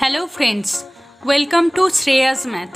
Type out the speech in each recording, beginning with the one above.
Hello friends welcome to Shreyas math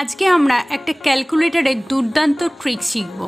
আজকে আমরা একটা ক্যালকুলেটারের দুর্দান্ত ট্রিক শিখব।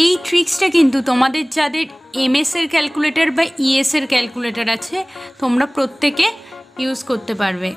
এই ট্রিক্সটা কিন্তু তোমাদের যাদের এমএস এর ক্যালকুলেটর বা ইএস এর ক্যালকুলেটর আছে, তোমরা প্রত্যেকে ইউজ করতে পারবে।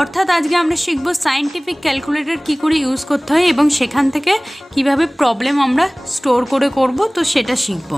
অর্থাৎ আজকে আমরা শিখব সায়েন্টিফিক ক্যালকুলেটর কী করে ইউজ করতে হয় এবং সেখান থেকে কীভাবে প্রবলেম আমরা স্টোর করে করব, তো সেটা শিখব।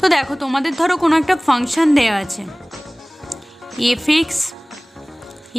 তো দেখো, তোমাদের ধরো কোনো একটা ফাংশন দেওয়া আছে। এফ এক্স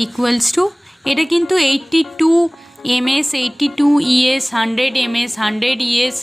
ইকুয়ালস টু এটা কিন্তু eighty two MS eighty two ES hundred MS hundred ES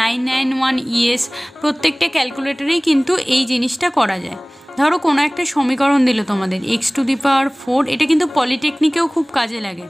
nine nine one ES প্রত্যেকটা ক্যালকুলেটরেই কিন্তু এই জিনিসটা করা যায়। ধরো কোনো একটা সমীকরণ দিল তোমাদের x to the power four এটা কিন্তু পলিটেকনিকেও খুব কাজে লাগে।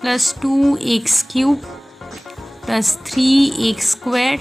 Plus two x cube plus three x square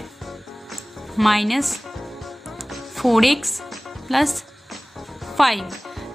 minus four x plus five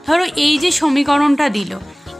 ধরো এই যে সমীকরণটা দিল।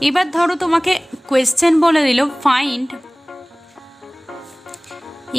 এবার ধরো তোমাকে কোয়েশ্চেন বলে দিল find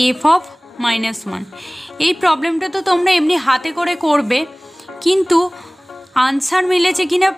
F of minus one এই প্রবলেমটা তো তোমরা এমনি হাতে করে করবে, কিন্তু আনসার মিলেছে কিনা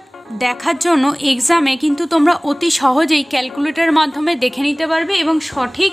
দেখার জন্য এক্সামে কিন্তু তোমরা অতি সহজেই ক্যালকুলেটারের মাধ্যমে দেখে নিতে পারবে এবং সঠিক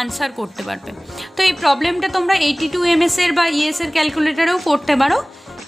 আনসার করতে পারবে। তো এই প্রবলেমটা তোমরা এইটি টু এমএসের বা ইএসের ক্যালকুলেটারেও করতে পারো।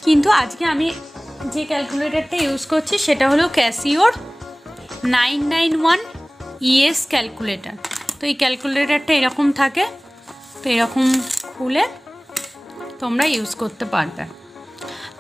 কিন্তু আজকে আমি যে ক্যালকুলেটারটা ইউজ করছি সেটা হলো ক্যাসিওর nine nine one ES calculator. তো এই ক্যালকুলেটারটা এরকম থাকে, তো এরকম খুলে তোমরা ইউজ করতে পারবে।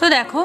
তো দেখো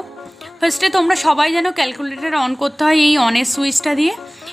ফার্স্টে তোমরা সবাই যেন ক্যালকুলেটার অন করতে হয় এই অনের সুইচটা দিয়ে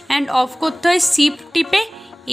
অ্যান্ড অফ করতে হয় সিপ টিপে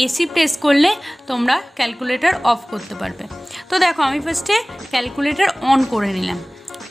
এসি প্রেস করলে তোমরা ক্যালকুলেটার অফ করতে পারবে। তো দেখো, আমি ফার্স্টে ক্যালকুলেটার অন করে নিলাম।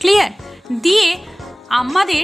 ক্লিয়ার দিয়ে আমাদের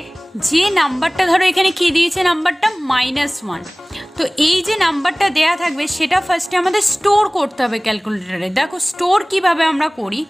যে নাম্বারটা ধরো এখানে কী দিয়েছে নাম্বারটা? মাইনাস ওয়ান তো এই যে নাম্বারটা দেয়া থাকবে, সেটা ফার্স্টে আমাদের স্টোর করতে হবে ক্যালকুলেটারে দেখো স্টোর কীভাবে আমরা করি?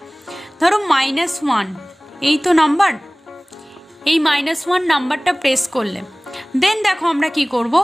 ধরো মাইনাস ওয়ান এই তো নাম্বার এই মাইনাস ওয়ান নাম্বারটা প্রেস করলে। দেন দেখো আমরা কি করব?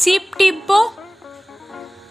সিপ টিপব,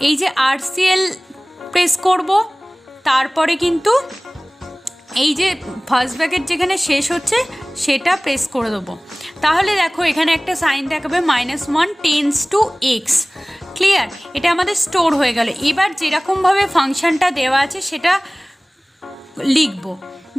এই যে আরসিএল প্রেস করব, তারপরে কিন্তু এই যে ফার্স্ট ব্র্যাকেট যেখানে শেষ হচ্ছে, সেটা প্রেস করে দেবো। তাহলে দেখো, এখানে একটা সাইন দেখাবে minus one tends to x clear এটা আমাদের স্টোর হয়ে গেল। এবার যেরকমভাবে ফাংশনটা দেওয়া আছে, সেটা লিখব।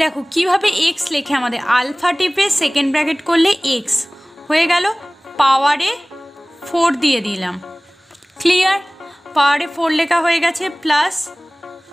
দেখো, কীভাবে এক্স লেখে আমাদের? আলফা টিপে সেকেন্ড ব্র্যাকেট করলে এক্স হয়ে গেল পাওয়ারে ফোর দিয়ে দিলাম। ক্লিয়ার পাওয়ারে ফোর লেখা হয়ে গেছে প্লাস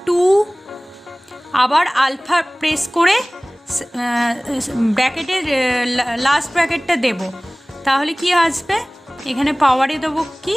টু আবার আলফা প্রেস করে ব্র্যাকেটের লাস্ট ব্র্যাকেটটা দেব। তাহলে কি আসবে? এখানে পাওয়ারে দেবো কি?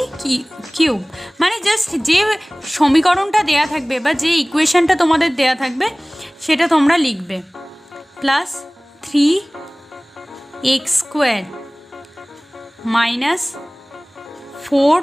কিউব। মানে জাস্ট যে সমীকরণটা দেয়া থাকবে বা যে ইকুয়েশনটা তোমাদের দেয়া থাকবে, সেটা তোমরা লিখবে। Plus three x square minus four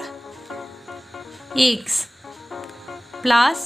x plus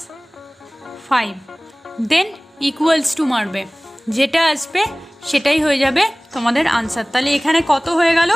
five. Then equals to মারবে। যেটা আসবে, সেটাই হয়ে যাবে তোমাদের আনসার তাহলে এখানে কত হয়ে গেল?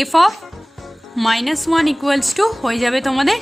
F of minus one equals to হয়ে যাবে তোমাদের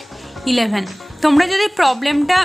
ইলেভেন তোমরা যদি প্রবলেমটা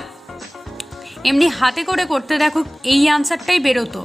এমনি হাতে করে করতে দেখো, এই আনসারটাই বেরোতো।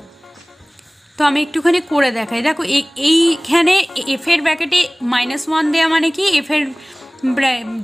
তো আমি একটুখানি করে দেখাই। দেখো এইখানে এফের ব্র্যাকেটে মাইনাস ওয়ান দেওয়া মানে কি? এফের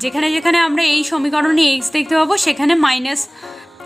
যেখানে যেখানে আমরা এই সমীকরণে এক্স দেখতে পাবো, সেখানে মাইনাস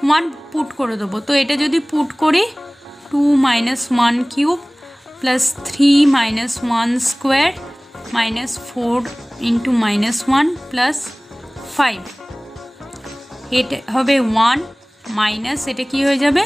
ওয়ান পুট করে দেবো। তো এটা যদি পুট করি two minus one cube plus three minus one square minus four into minus one plus five এটা হবে ওয়ান মাইনাস এটা কি হয়ে যাবে?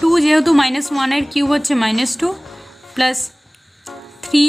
টু যেহেতু মাইনাস ওয়ানের কিউব হচ্ছে minus two plus three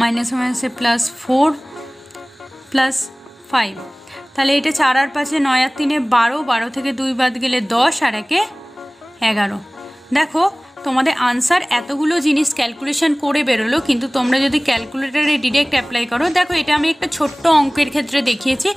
minus মাইনাসে প্লাস ফোর প্লাস ফাইভ তাহলে এটা চার আর পাঁচে নয় আর তিনে বারো বারো থেকে দুই বাদ গেলে দশ আর একে এগারো। দেখো, তোমাদের আনসার এতগুলো জিনিস ক্যালকুলেশন করে বেরোলো, কিন্তু তোমরা যদি ক্যালকুলেটারে ডিরেক্ট অ্যাপ্লাই করো, দেখো এটা আমি একটা ছোট্ট অঙ্কের ক্ষেত্রে দেখিয়েছি।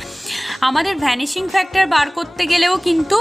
আমাদের ভ্যানিশিং ফ্যাক্টর বার করতে গেলেও কিন্তু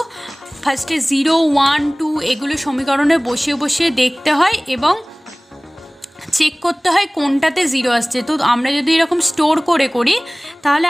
ফার্স্টে জিরো ওয়ান টু এগুলো সমীকরণে বসিয়ে বসিয়ে দেখতে হয় এবং চেক করতে হয় কোনটাতে জিরো আসছে। তো আমরা যদি এরকম স্টোর করে করি, তাহলে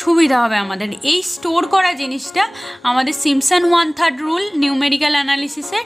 সুবিধা হবে আমাদের। এই স্টোর করা জিনিসটা আমাদের Simpson one third rule numerical অ্যানালিসিসের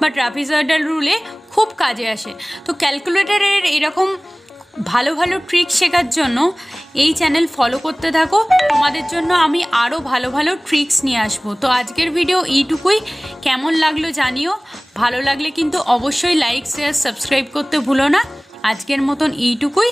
বা ট্রাপিজয়েডাল রুলে খুব কাজে আসে। তো ক্যালকুলেটারের এরকম ভালো ভালো ট্রিক শেখার জন্য এই চ্যানেল ফলো করতে থাকো। তোমাদের জন্য আমি আরও ভালো ভালো ট্রিক্স নিয়ে আসব। তো আজকের ভিডিও এইটুকুই। কেমন লাগল জানিও। ভালো লাগলে কিন্তু অবশ্যই লাইক শেয়ার সাবস্ক্রাইব করতে ভুলো না। আজকের মতন এইটুকুই।